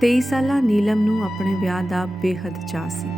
23 ਸਾਲਾ ਨੀਲਮ ਨੂੰ ਆਪਣੇ ਵਿਆਹ ਦਾ ਬੇਹੱਦ ਚਾਅ ਸੀ।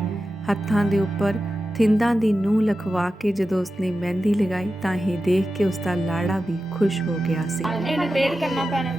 ਹੱਥਾਂ ਦੇ ਉੱਪਰ ਥਿੰਦਾਂ ਦੀ ਨੂੰਹ ਲਖਵਾ ਕੇ ਜਦੋਂ ਉਸਨੇ ਮਹਿੰਦੀ ਲਗਾਈ ਤਾਂ ਇਹ ਦੇਖ ਕੇ ਉਸ ਦਾ ਲਾੜਾ ਵੀ ਖੁਸ਼ ਹੋ ਗਿਆ ਸੀ। ਇਹਨੂੰ ਵੇਟ ਕਰਨਾ ਪੈਣਾ।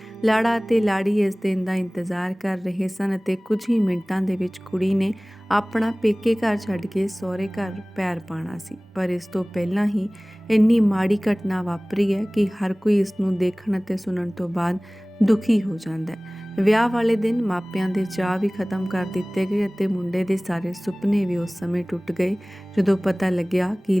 ਲਾੜਾ ਅਤੇ ਲਾੜੀ ਇਸ ਦਿਨ ਦਾ ਇੰਤਜ਼ਾਰ ਕਰ ਰਹੇ ਸਨ ਅਤੇ ਕੁਝ ਹੀ ਮਿੰਟਾਂ ਦੇ ਵਿੱਚ ਕੁੜੀ ਨੇ ਆਪਣਾ ਪੇਕੇ ਘਰ ਛੱਡ ਕੇ ਸਹੁਰੇ ਘਰ ਪੈਰ ਪਾਣਾ ਸੀ। ਪਰ ਇਸ ਤੋਂ ਪਹਿਲਾਂ ਹੀ ਇੰਨੀ ਮਾੜੀ ਘਟਨਾ ਵਾਪਰੀ ਹੈ ਕਿ ਹਰ ਕੋਈ ਇਸ ਨੂੰ ਦੇਖਣ ਅਤੇ ਸੁਣਨ ਤੋਂ ਬਾਅਦ ਦੁਖੀ ਹੋ ਜਾਂਦਾ ਹੈ। ਵਿਆਹ ਵਾਲੇ ਦਿਨ ਮਾਪਿਆਂ ਦੇ ਚਾਅ ਵੀ ਖਤਮ ਕਰ ਦਿੱਤੇ ਗਏ ਅਤੇ ਮੁੰਡੇ ਦੇ ਸਾਰੇ ਸੁਪਨੇ ਵੀ ਉਸ ਸਮੇਂ ਟੁੱਟ ਗਏ ਜਦੋਂ ਪਤਾ ਲੱਗਿਆ ਕਿ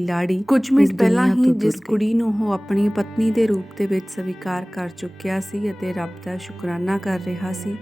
ਲਾੜੀ ਕੁਝ ਮਿੰਟ ਪਹਿਲਾਂ ਹੀ ਜਿਸ। ਕੁੜੀ ਨੂੰ ਉਹ ਆਪਣੀ ਪਤਨੀ ਦੇ ਰੂਪ ਦੇ ਵਿੱਚ ਸਵੀਕਾਰ ਕਰ ਚੁੱਕਿਆ ਸੀ ਅਤੇ ਰੱਬ ਦਾ ਸ਼ੁਕਰਾਨਾ ਕਰ ਰਿਹਾ ਸੀ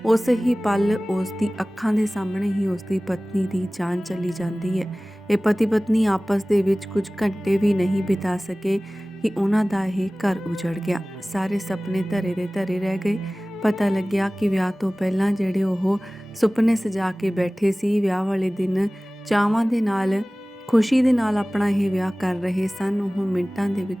ਉਸੇ ਹੀ ਪਲ ਉਸ ਦੀ ਅੱਖਾਂ ਦੇ ਸਾਹਮਣੇ ਹੀ ਉਸ ਦੀ ਪਤਨੀ ਦੀ ਜਾਨ ਚਲੀ ਜਾਂਦੀ ਹੈ। ਇਹ ਪਤੀ ਪਤਨੀ ਆਪਸ ਦੇ ਵਿੱਚ ਕੁਝ ਘੰਟੇ ਵੀ ਨਹੀਂ ਬਿਤਾ ਸਕੇ ਕਿ ਉਹਨਾਂ ਦਾ ਇਹ ਘਰ ਉਜੜ ਗਿਆ। ਸਾਰੇ ਸੁਪਨੇ ਧਰੇ ਦੇ ਧਰੇ ਰਹਿ ਗਏ। ਪਤਾ ਲੱਗਿਆ ਕਿ ਵਿਆਹ ਤੋਂ ਪਹਿਲਾਂ ਜਿਹੜੇ ਉਹ ਸੁਪਨੇ ਸਜਾ ਕੇ ਬੈਠੇ ਸੀ, ਵਿਆਹ ਵਾਲੇ ਦਿਨ ਚਾਵਾਂ ਦੇ ਨਾਲ, ਖੁਸ਼ੀ ਦੇ ਨਾਲ ਆਪਣਾ ਇਹ ਵਿਆਹ ਕਰ ਰਹੇ ਸਨ। ਉਹ ਮਿੰਟਾਂ ਦੇ ਵਿੱਚ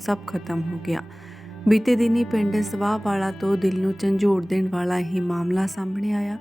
ਸਭ ਖਤਮ ਹੋ ਗਿਆ। ਬੀਤੇ ਦਿਨੀ ਪਿੰਡ ਸਵਾਹ ਵਾਲਾ ਤੋਂ ਦਿਲ ਨੂੰ ਝੰਜੋੜ ਦੇਣ ਵਾਲਾ ਇਹ ਮਾਮਲਾ ਸਾਹਮਣੇ ਆਇਆ।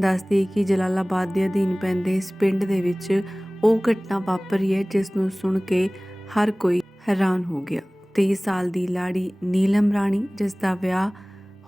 ਦੱਸਦੀ ਕਿ ਜਲਾਲਾਬਾਦ ਦੇ ਅਧੀਨ ਪੈਂਦੇ ਇਸ ਪਿੰਡ ਦੇ ਵਿੱਚ ਉਹ ਘਟਨਾ ਵਾਪਰੀ ਹੈ, ਜਿਸ ਨੂੰ ਸੁਣ ਕੇ ਹਰ ਕੋਈ ਹੈਰਾਨ ਹੋ ਗਿਆ। 23 ਸਾਲ ਦੀ ਲਾੜੀ ਨੀਲਮ ਰਾਣੀ, ਜਿਸ ਦਾ ਵਿਆਹ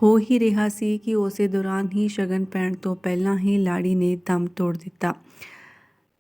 ਹੋ ਹੀ ਰਿਹਾ ਸੀ ਕਿ ਉਸੇ ਦੌਰਾਨ ਹੀ ਸ਼ਗਨ ਪੈਣ ਤੋਂ ਪਹਿਲਾਂ ਹੀ ਲਾੜੀ ਨੇ ਦਮ ਤੋੜ ਦਿੱਤਾ।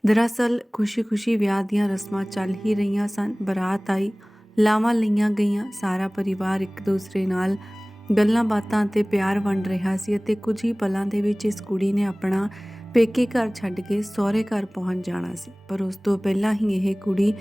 ਦਰਅਸਲ ਖੁਸ਼ੀ-ਖੁਸ਼ੀ ਵਿਆਹ ਦੀਆਂ ਰਸਮਾਂ ਚੱਲ ਹੀ ਰਹੀਆਂ ਸਨ। ਬਰਾਤ ਆਈ, ਲਾਵਾਂ ਲਈਆਂ ਗਈਆਂ, ਸਾਰਾ ਪਰਿਵਾਰ ਇੱਕ ਦੂਸਰੇ ਨਾਲ ਗੱਲਾਂ ਬਾਤਾਂ ਅਤੇ ਪਿਆਰ ਵੰਡ ਰਿਹਾ ਸੀ ਅਤੇ ਕੁਝ ਹੀ ਪਲਾਂ ਦੇ ਵਿੱਚ ਇਸ ਕੁੜੀ ਨੇ ਆਪਣਾ ਪੇਕੇ ਘਰ ਛੱਡ ਕੇ ਸਹੁਰੇ ਘਰ ਪਹੁੰਚ ਜਾਣਾ ਸੀ। ਪਰ ਉਸ ਤੋਂ ਪਹਿਲਾਂ ਹੀ ਇਹ ਕੁੜੀ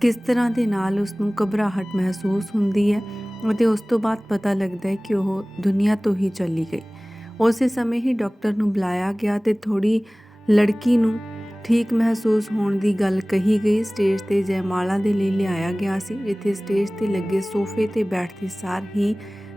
ਕਿਸ ਤਰ੍ਹਾਂ ਦੇ ਨਾਲ ਉਸ ਨੂੰ ਘਬਰਾਹਟ ਮਹਿਸੂਸ ਹੁੰਦੀ ਹੈ ਅਤੇ ਉਸ ਤੋਂ ਬਾਅਦ ਪਤਾ ਲੱਗਦਾ ਹੈ ਕਿ ਉਹ ਦੁਨੀਆ ਤੋਂ ਹੀ ਚਲੀ ਗਈ। ਉਸੇ ਸਮੇਂ ਹੀ ਡਾਕਟਰ ਨੂੰ ਬੁਲਾਇਆ ਗਿਆ ਤੇ ਥੋੜੀ ਲੜਕੀ ਨੂੰ ਠੀਕ ਮਹਿਸੂਸ ਹੋਣ ਦੀ ਗੱਲ ਕਹੀ ਗਈ। ਸਟੇਜ ਤੇ ਜੈਮਾਲਾ ਦੇ ਲਈ ਲਿਆਇਆ ਗਿਆ ਸੀ। ਜਿੱਥੇ ਸਟੇਜ ਤੇ ਲੱਗੇ ਸੋਫੇ ਤੇ ਬੈਠਦੀ ਸਾਰ ਹੀ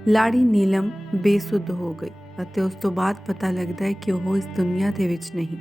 ਲਾੜੀ ਨੀਲਮ ਬੇਸੁੱਧ ਹੋ ਗਈ ਅਤੇ ਉਸ ਤੋਂ ਬਾਅਦ ਪਤਾ ਲੱਗਦਾ ਹੈ ਕਿ ਉਹ ਇਸ ਦੁਨੀਆ ਦੇ ਵਿੱਚ ਨਹੀਂ।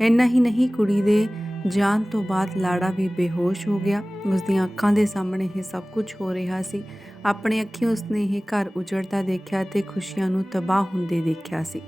ਇੰਨਾ ਹੀ ਨਹੀਂ, ਕੁੜੀ ਦੇ ਜਾਨ ਤੋਂ ਬਾਅਦ ਲਾੜਾ ਵੀ ਬੇਹੋਸ਼ ਹੋ ਗਿਆ। ਉਸ ਦੀਆਂ ਅੱਖਾਂ ਦੇ ਸਾਹਮਣੇ ਇਹ ਸਭ ਕੁਝ ਹੋ ਰਿਹਾ ਸੀ। ਆਪਣੇ ਅੱਖੀਂ ਉਸਨੇ ਇਹ ਘਰ ਉਜੜਦਾ ਦੇਖਿਆ ਤੇ ਖੁਸ਼ੀਆਂ ਨੂੰ ਤਬਾਹ ਹੁੰਦੇ ਦੇਖਿਆ ਸੀ।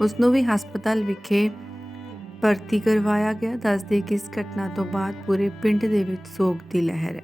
ਉਸ ਨੂੰ ਵੀ ਹਸਪਤਾਲ ਵਿਖੇ ਭਰਤੀ ਕਰਵਾਇਆ ਗਿਆ। ਦੱਸਦੇ ਕਿ ਇਸ ਘਟਨਾ ਤੋਂ ਬਾਅਦ ਪੂਰੇ ਪਿੰਡ ਦੇ ਵਿੱਚ ਸੋਗ ਦੀ ਲਹਿਰ ਹੈ।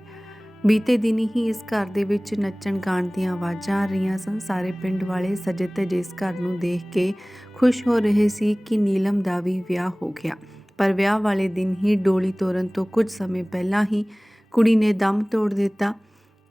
ਬੀਤੇ ਦਿਨ ਹੀ ਇਸ ਘਰ ਦੇ ਵਿੱਚ ਨੱਚਣ ਗਾਣ ਦੀਆਂ ਆਵਾਜ਼ਾਂ ਆ ਰਹੀਆਂ ਸਨ। ਸਾਰੇ ਪਿੰਡ ਵਾਲੇ ਸਜੇ ਧਜੇ ਇਸ ਘਰ ਨੂੰ ਦੇਖ ਕੇ ਖੁਸ਼ ਹੋ ਰਹੇ ਸੀ ਕਿ ਨੀਲਮ ਦਾ ਵੀ ਵਿਆਹ ਹੋ ਗਿਆ। ਪਰ ਵਿਆਹ ਵਾਲੇ ਦਿਨ ਹੀ ਡੋਲੀ ਤੋਰਨ ਤੋਂ ਕੁਝ ਸਮੇਂ ਪਹਿਲਾਂ ਹੀ ਕੁੜੀ ਨੇ ਦਮ ਤੋੜ ਦਿੱਤਾ।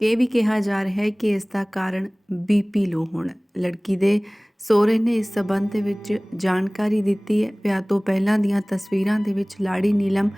ਇਹ ਵੀ ਕਿਹਾ ਜਾ ਰਿਹਾ ਹੈ ਕਿ ਇਸ ਦਾ ਕਾਰਨ ਬੀਪੀ ਲੋ ਹੋਣਾ। ਲੜਕੀ ਦੇ ਸਹੁਰੇ ਨੇ ਇਸ ਸਬੰਧ ਦੇ ਵਿੱਚ ਜਾਣਕਾਰੀ ਦਿੱਤੀ ਹੈ। ਵਿਆਹ ਤੋਂ ਪਹਿਲਾਂ ਦੀਆਂ ਤਸਵੀਰਾਂ ਦੇ ਵਿੱਚ ਲਾੜੀ ਨੀਲਮ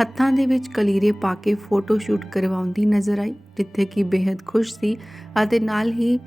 ਹੱਥਾਂ ਦੇ ਵਿੱਚ ਕਲੀਰੇ ਪਾ ਕੇ ਫੋਟੋ ਸ਼ੂਟ ਕਰਵਾਉਂਦੀ ਨਜ਼ਰ ਆਈ, ਜਿੱਥੇ ਕਿ ਬੇहद ਖੁਸ਼ ਸੀ ਅਤੇ ਨਾਲ ਹੀ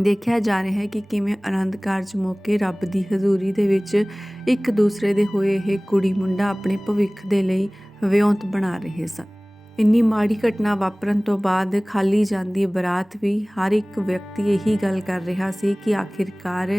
ਦੇਖਿਆ ਜਾ ਰਿਹਾ ਹੈ ਕਿ ਕਿਵੇਂ ਆਨੰਦ ਕਾਰਜ ਮੌਕੇ ਰੱਬ ਦੀ ਹਜ਼ੂਰੀ ਦੇ ਵਿੱਚ ਇੱਕ ਦੂਸਰੇ ਦੇ ਹੋਏ ਇਹ ਕੁੜੀ ਮੁੰਡਾ ਆਪਣੇ ਭਵਿੱਖ ਦੇ ਲਈ ਵਿਉਂਤ ਬਣਾ ਰਹੇ ਸਨ। ਇੰਨੀ ਮਾੜੀ ਘਟਨਾ ਵਾਪਰਨ ਤੋਂ ਬਾਅਦ ਖਾਲੀ ਜਾਂਦੀ ਬਰਾਤ ਵੀ ਹਰ ਇੱਕ ਵਿਅਕਤੀ ਇਹੀ ਗੱਲ ਕਰ ਰਿਹਾ ਸੀ ਕਿ ਆਖਿਰਕਾਰ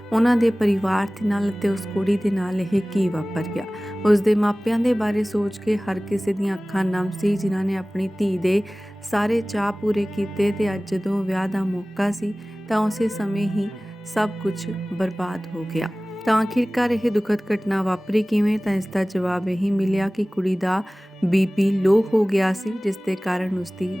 ਉਹਨਾਂ ਦੇ ਪਰਿਵਾਰ ਦੇ ਨਾਲ ਤੇ ਉਸ ਕੁੜੀ ਦੇ ਨਾਲ ਇਹ ਕੀ ਵਾਪਰ ਗਿਆ। ਉਸ ਦੇ ਮਾਪਿਆਂ ਦੇ ਬਾਰੇ ਸੋਚ ਕੇ ਹਰ ਕਿਸੇ ਦੀਆਂ ਅੱਖਾਂ ਨਮ ਸੀ, ਜਿਨ੍ਹਾਂ ਨੇ ਆਪਣੀ ਧੀ ਦੇ ਸਾਰੇ ਚਾਹ ਪੂਰੇ ਕੀਤੇ ਤੇ ਅੱਜ ਜਦੋਂ ਵਿਆਹ ਦਾ ਮੌਕਾ ਸੀ ਤਾਂ ਉਸੇ ਸਮੇਂ ਹੀ ਸਭ ਕੁਝ ਬਰਬਾਦ ਹੋ ਗਿਆ। ਤਾਂ ਆਖਿਰਕਾਰ ਇਹ ਦੁਖਦ ਘਟਨਾ ਵਾਪਰੀ ਕਿਵੇਂ ਤਾਂ ਇਸ ਦਾ ਜਵਾਬ ਇਹੀ ਮਿਲਿਆ ਕਿ ਕੁੜੀ ਦਾ ਬੀਪੀ ਲੋ ਹੋ ਗਿਆ ਸੀ, ਜਿਸ ਦੇ ਕਾਰਨ ਉਸ ਦੀ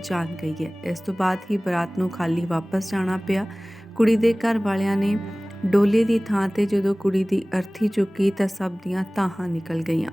ਜਾਨ ਗਈ ਹੈ। ਇਸ ਤੋਂ ਬਾਅਦ ਹੀ ਬਰਾਤ ਨੂੰ ਖਾਲੀ ਵਾਪਸ ਜਾਣਾ ਪਿਆ। ਕੁੜੀ ਦੇ ਘਰ ਵਾਲਿਆਂ ਨੇ ਡੋਲੇ ਦੀ ਥਾਂ ਤੇ ਜਦੋਂ ਕੁੜੀ ਦੀ ਅਰਥੀ ਚੁੱਕੀ ਤਾਂ ਸਭ ਦੀਆਂ ਤਾਹਾਂ ਨਿਕਲ ਗਈਆਂ।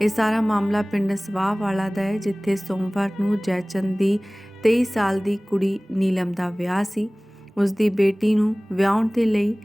ਇਹ ਸਾਰਾ ਮਾਮਲਾ ਪਿੰਡ ਸਵਾਹ ਵਾਲਾ ਦਾ ਹੈ, ਜਿੱਥੇ ਸੋਮਵਾਰ ਨੂੰ ਜੈਚੰਦ ਦੀ 23 ਸਾਲ ਦੀ ਕੁੜੀ ਨੀਲਮ ਦਾ ਵਿਆਹ ਸੀ। ਉਸ ਦੀ ਬੇਟੀ ਨੂੰ ਵਿਆਹਣ ਦੇ ਲਈ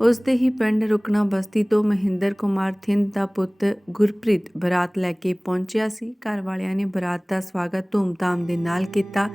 ਉਸ ਦੇ ਹੀ ਪਿੰਡ ਰੁਕਣਾ ਬਸਤੀ ਤੋਂ ਮਹਿੰਦਰ ਕੁਮਾਰ ਥਿੰਦ ਦਾ ਪੁੱਤ ਗੁਰਪ੍ਰੀਤ ਬਰਾਤ ਲੈ ਕੇ ਪਹੁੰਚਿਆ ਸੀ। ਘਰ ਵਾਲਿਆਂ ਨੇ ਬਰਾਤ ਦਾ ਸਵਾਗਤ ਧੂਮਧਾਮ ਦੇ ਨਾਲ ਕੀਤਾ।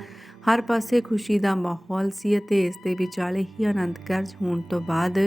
ਹਰ ਪਾਸੇ ਖੁਸ਼ੀ ਦਾ ਮਾਹੌਲ ਸੀ ਅਤੇ ਇਸ ਦੇ ਵਿਚਾਲੇ ਹੀ ਆਨੰਦ ਕਾਰਜ ਹੋਣ ਤੋਂ ਬਾਅਦ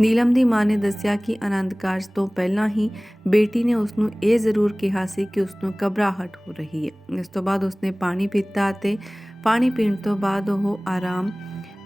ਨੀਲਮ ਦੀ ਮਾਂ ਨੇ ਦੱਸਿਆ ਕਿ ਆਨੰਦ ਕਾਰਜ ਤੋਂ ਪਹਿਲਾਂ ਹੀ ਬੇਟੀ ਨੇ ਉਸ ਨੂੰ ਇਹ ਜ਼ਰੂਰ ਕਿਹਾ ਸੀ ਕਿ ਉਸ ਨੂੰ ਘਬਰਾਹਟ ਹੋ ਰਹੀ ਹੈ। ਇਸ ਤੋਂ ਬਾਅਦ ਉਸਨੇ ਪਾਣੀ ਪੀਤਾ ਅਤੇ ਪਾਣੀ ਪੀਣ ਤੋਂ ਬਾਅਦ ਉਹ ਆਰਾਮ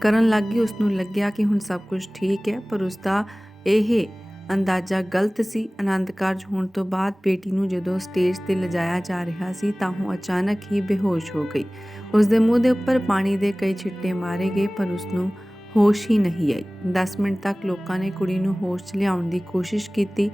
ਕਰਨ ਲੱਗੀ ਉਸ ਨੂੰ ਲੱਗਿਆ ਕਿ ਹੁਣ ਸਭ ਕੁਝ ਠੀਕ ਹੈ, ਪਰ ਉਸ ਦਾ ਇਹ ਅੰਦਾਜ਼ਾ ਗਲਤ ਸੀ। ਆਨੰਦ ਕਾਰਜ ਹੋਣ ਤੋਂ ਬਾਅਦ ਬੇਟੀ ਨੂੰ ਜਦੋਂ ਸਟੇਜ ਤੇ ਲਿਜਾਇਆ ਜਾ ਰਿਹਾ ਸੀ, ਤਾਂ ਉਹ ਅਚਾਨਕ ਹੀ ਬੇਹੋਸ਼ ਹੋ ਗਈ। ਉਸ ਦੇ ਮੂੰਹ ਦੇ ਉੱਪਰ ਪਾਣੀ ਦੇ ਕਈ ਛਿੱਟੇ ਮਾਰੇ ਗਏ, ਪਰ ਉਸ ਨੂੰ ਹੋਸ਼ ਹੀ ਨਹੀਂ ਆਈ। 10 ਮਿੰਟ ਤੱਕ ਲੋਕਾਂ ਨੇ ਕੁੜੀ ਨੂੰ ਹੋਸ਼ 'ਚ ਲਿਆਉਣ ਦੀ ਕੋਸ਼ਿਸ਼ ਕੀਤੀ।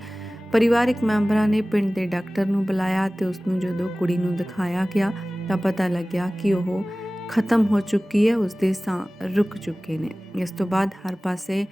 ਪਰਿਵਾਰਕ ਮੈਂਬਰਾਂ ਨੇ ਪਿੰਡ ਦੇ ਡਾਕਟਰ ਨੂੰ ਬੁਲਾਇਆ ਤੇ ਉਸ ਨੂੰ ਜਦੋਂ ਕੁੜੀ ਨੂੰ ਦਿਖਾਇਆ ਗਿਆ, ਤਾਂ ਪਤਾ ਲੱਗਿਆ ਕਿ ਉਹ ਖਤਮ ਹੋ ਚੁੱਕੀ ਹੈ ਉਸ ਦੇ ਸਾਹ ਰੁਕ ਚੁੱਕੇ ਨੇ। ਇਸ ਤੋਂ ਬਾਅਦ ਹਰ ਪਾਸੇ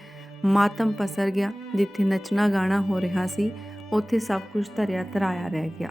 ਮਾਤਮ ਪਸਰ ਗਿਆ, ਜਿੱਥੇ ਨੱਚਣਾ ਗਾਣਾ ਹੋ ਰਿਹਾ ਸੀ, ਉੱਥੇ ਸਭ ਕੁਝ ਧਰਿਆ ਧਰਾਇਆ ਰਹਿ ਗਿਆ।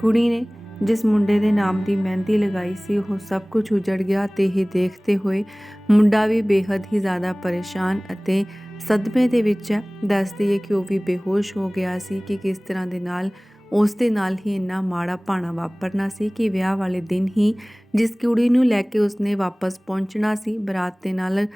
ਕੁੜੀ ਨੇ ਜਿਸ ਮੁੰਡੇ ਦੇ ਨਾਮ ਦੀ ਮਹਿੰਦੀ ਲਗਾਈ ਸੀ, ਉਹ ਸਭ ਕੁਝ ਉਜੜ ਗਿਆ ਤੇ ਇਹ ਦੇਖਦੇ ਹੋਏ ਮੁੰਡਾ ਵੀ ਬੇਹੱਦ ਹੀ ਜ਼ਿਆਦਾ ਪਰੇਸ਼ਾਨ ਅਤੇ ਸਦਮੇ ਦੇ ਵਿੱਚ ਹੈ। ਦੱਸਦੀ ਹੈ ਕਿ ਉਹ ਵੀ ਬੇਹੋਸ਼ ਹੋ ਗਿਆ ਸੀ ਕਿ ਕਿਸ ਤਰ੍ਹਾਂ ਦੇ ਨਾਲ ਉਸ ਦੇ ਨਾਲ ਹੀ ਇੰਨਾ ਮਾੜਾ ਭਾਣਾ ਵਾਪਰਨਾ ਸੀ ਕਿ ਵਿਆਹ ਵਾਲੇ ਦਿਨ ਹੀ ਜਿਸ ਕੁੜੀ ਨੂੰ ਲੈ ਕੇ ਉਸਨੇ ਵਾਪਸ ਪਹੁੰਚਣਾ ਸੀ, ਬਰਾਤ ਦੇ ਨਾਲ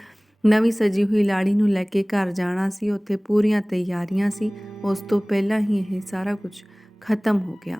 ਨਵੀਂ ਸਜੀ ਹੋਈ ਲਾੜੀ ਨੂੰ ਲੈ ਕੇ ਘਰ ਜਾਣਾ ਸੀ, ਉੱਥੇ ਪੂਰੀਆਂ ਤਿਆਰੀਆਂ ਸੀ, ਉਸ ਤੋਂ ਪਹਿਲਾਂ ਹੀ ਇਹ ਸਾਰਾ ਕੁਝ ਖਤਮ ਹੋ ਗਿਆ।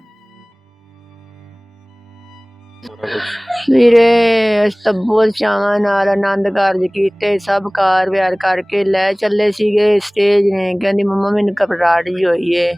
ਵੀਰੇ, ਅਸੀਂ ਤਾਂ ਬਹੁਤ ਚਾਵਾਂ ਨਾਲ ਆਨੰਦ ਕਾਰਜ ਕੀਤੇ, ਸਭ ਕਾਰ ਵਿਹਾਰ ਕਰਕੇ ਲੈ ਚੱਲੇ ਸੀਗੇ ਸਟੇਜ ਨੇ, ਕਹਿੰਦੀ ਮੰਮਾ ਮੈਨੂੰ ਘਬਰਾਹਟ ਜੀ ਹੋਈ ਏ।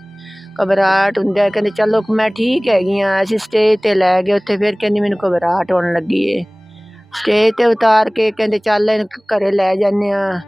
ਘਬਰਾਹਟ ਹੁੰਦਾ ਕਹਿੰਦੇ, ਚਲੋ ਮੈਂ ਠੀਕ ਹੈਗੀ ਆ ਅਸੀਂ ਸਟੇਜ ਤੇ ਲੈ ਗਏ ਉੱਥੇ। ਫਿਰ ਕਹਿੰਦੀ, ਮੈਨੂੰ ਘਬਰਾਹਟ ਹੋਣ ਲੱਗੀ ਏ। ਸਟੇਜ ਤੇ ਉਤਾਰ ਕੇ ਕਹਿੰਦੇ, ਚੱਲ ਇਹਨੂੰ ਘਰੇ ਲੈ ਜਾਂਦੇ ਆ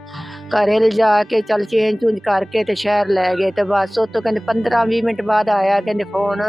ਘਰੇ ਲਿਜਾ ਕੇ ਚੱਲ ਚੇਂਜ ਚੂੰਜ ਕਰਕੇ ਤੇ ਸ਼ਹਿਰ ਲੈ ਗਏ ਤੇ ਬਸ। ਉਹ ਤੋਂ ਕਹਿੰਦੇ 15 20 ਮਿੰਟ ਬਾਅਦ ਆਇਆ ਕਹਿੰਦੇ ਫੋਨ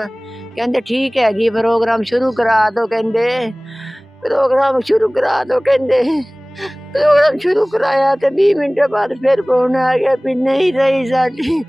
ਕਹਿੰਦੇ, ਠੀਕ ਹੈਗੀ ਪ੍ਰੋਗਰਾਮ ਸ਼ੁਰੂ ਕਰਾ ਦਿਓ ਕਹਿੰਦੇ। ਪ੍ਰੋਗਰਾਮ ਸ਼ੁਰੂ ਕਰਾ ਦਿਓ ਕਹਿੰਦੇ। ਪ੍ਰੋਗਰਾਮ ਸ਼ੁਰੂ ਕਰਾਇਆ ਤੇ 20 ਮਿੰਟ ਬਾਅਦ ਫਿਰ ਫੋਨ ਆ ਗਿਆ ਵੀ ਨਹੀਂ ਰਹੀ ਸਾਡੀ।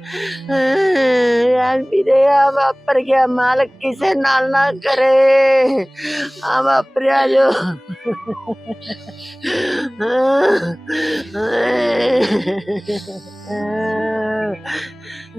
ਯਾਰ ਵੀਰੇ ਆ ਵਾਪਰ ਗਿਆ, ਮਾਲਕ ਕਿਸੇ ਨਾਲ ਨਾ ਕਰੇ। ਆ ਵਾਪਰਿਆ ਜੋ।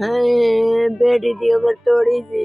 ਹਾਏ ਬੇਟੀ ਦੀ ਉਮਰ ਥੋੜੀ ਸੀ।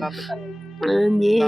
ਹਾਂਜੀ।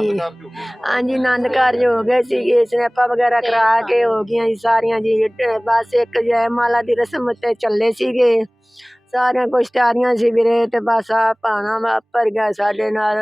ਹਾਂਜੀ ਆਨੰਦ ਕਾਰਜ ਹੋ ਗਏ ਸੀਗੇ ਸਨੈਪਾਂ ਵਗੈਰਾ ਕਰਾ ਕੇ ਹੋ ਗਈਆਂ ਜੀ ਸਾਰੀਆਂ ਜੀ। ਬਸ ਇੱਕ ਜੈਮਾਲਾ ਦੀ ਰਸਮ ਤੇ ਚੱਲੇ ਸੀਗੇ। ਸਾਰੀਆਂ ਕੁਛ ਤਿਆਰੀਆਂ ਸੀ ਵੀਰੇ ਤੇ ਬਸ ਆ ਪਾਣਾ ਵਾਪਰ ਗਿਆ ਸਾਡੇ ਨਾਲ।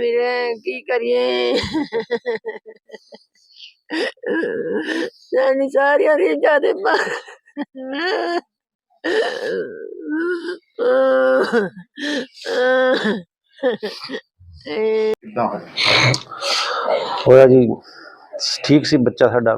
ਵੀਰੇ ਕੀ ਕਰੀਏ? ਸਾਡੀ ਸਾਰੀਆਂ ਰੀਝਾਂ ਦੇ ਮਾਰ ਹੋਇਆ ਜੀ, ਠੀਕ ਸੀ ਬੱਚਾ ਸਾਡਾ,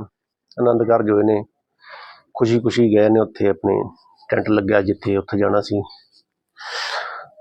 ਆਨੰਦ ਕਾਰਜ ਹੋਏ ਨੇ ਖੁਸ਼ੀ ਖੁਸ਼ੀ ਗਏ ਨੇ ਉੱਥੇ ਆਪਣੇ, ਟੈਂਟ ਲੱਗਿਆ ਜਿੱਥੇ ਉੱਥੇ ਜਾਣਾ ਸੀ।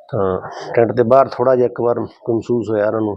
ਤਾਂ ਟੈਂਟ ਦੇ ਬਾਹਰ ਥੋੜਾ ਜਿਹਾ ਇੱਕ ਵਾਰ ਕੋਈ ਮਹਿਸੂਸ ਹੋਇਆ ਉਹਨਾਂ ਨੂੰ,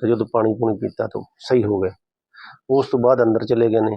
ਤੇ ਜਦੋਂ ਪਾਣੀ ਪੂਣੀ ਪੀਤਾ ਤਾਂ ਸਹੀ ਹੋ ਗਏ ਉਸ ਤੋਂ ਬਾਅਦ ਅੰਦਰ ਚਲੇ ਗਏ ਨੇ।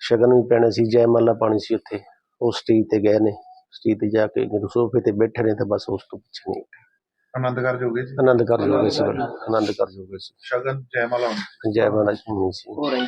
ਸ਼ਗਨ ਵੀ ਪੈਣੇ ਸੀ ਜੈ ਮਾਲਾ ਪਾਣੀ ਸੀ ਉੱਥੇ ਉਹ ਸਟੇਜ ਤੇ ਗਏ ਨੇ। ਸਟੇਜ ਤੇ ਜਾ ਕੇ ਜਦੋਂ ਸੋਫੇ ਤੇ ਬੈਠੇ ਨੇ ਤਾਂ ਬਸ ਉਸ ਤੋਂ ਪਿੱਛੇ ਨਹੀਂ ਹਟੇ। ਆਨੰਦ ਕਾਰਜ ਹੋ ਗਏ ਸੀ? ਆਨੰਦ ਕਾਰਜ ਹੋ ਗਏ ਸੀ ਬੜਾ, ਆਨੰਦ ਕਾਰਜ ਹੋ ਗਏ ਸੀ। ਸ਼ਗਨ ਜੈਮਾਲਾ ਹੋਣੀ ਜੈ ਮਾਲਾ ਜੀ ਸੀ।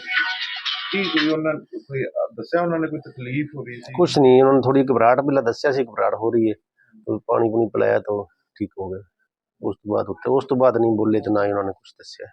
ਕੀ ਕੋਈ ਉਹਨਾਂ ਨੇ ਕੋਈ ਦੱਸਿਆ ਉਹਨਾਂ ਨੇ ਕੋਈ ਤਕਲੀਫ ਹੋ ਰਹੀ ਸੀ? ਕੁਛ ਨਹੀਂ ਉਹਨਾਂ ਨੂੰ ਥੋੜੀ ਘਬਰਾਹਟ ਪਹਿਲਾਂ ਦੱਸਿਆ ਸੀ ਘਬਰਾਹਟ ਹੋ ਰਹੀ ਹੈ। ਤੇ ਪਾਣੀ ਪੂਣੀ ਪਿਲਾਇਆ ਤਾਂ ਠੀਕ ਹੋ ਗਏ ਉਸ ਤੋਂ ਬਾਅਦ ਉੱਤੇ ਉਸ ਤੋਂ ਬਾਅਦ ਨਹੀਂ ਬੋਲੇ ਤੇ ਨਾ ਹੀ ਉਹਨਾਂ ਨੇ ਕੁਝ ਦੱਸਿਆ।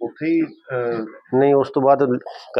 ਉੱਥੇ ਹੀ ਅਹ, ਨਹੀਂ ਉਸ ਤੋਂ ਬਾਅਦ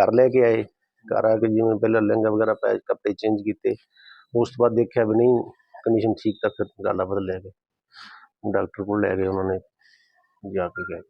ਘਰ ਲੈ ਕੇ ਆਏ। ਘਰ ਆ ਕੇ ਜਿਵੇਂ ਪਹਿਲਾਂ ਲਹਿੰਗਾ ਵਗੈਰਾ ਪਾਇਆ ਕੱਪੜੇ ਚੇਂਜ ਕੀਤੇ ਉਸ ਤੋਂ ਬਾਅਦ ਦੇਖਿਆ ਵੀ ਨਹੀਂ ਕੰਡੀਸ਼ਨ ਠੀਕ ਤਾਂ ਫਿਰ ਗਾਲਾ ਬਦਲ ਲੈ ਗਏ ਡਾਕਟਰ ਕੋਲ ਲੈ ਗਏ ਉਹਨਾਂ ਨੇ ਜਾ ਕੇ ਗਏ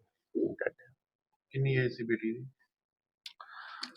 ਕਿੰਨੀ ਏਜ ਸੀ ਬੇਟੀ ਦੀ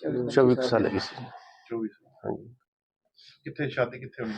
24 ਕੁ ਸਾਲ ਦੀ ਸੀ 24 ਹਾਂਜੀ ਕਿੱਥੇ ਸ਼ਾਦੀ ਕਿੱਥੇ ਹੋਣੀ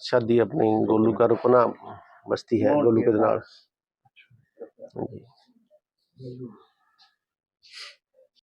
ਸ਼ਾਦੀ ਆਪਣੀ ਗੋਲੂ ਘਰ ਉਪਨਾ ਬਸਤੀ ਹੈ ਗੋਲੂ ਕੇ ਦੇ ਨਾਲ ਹਾਂਜੀ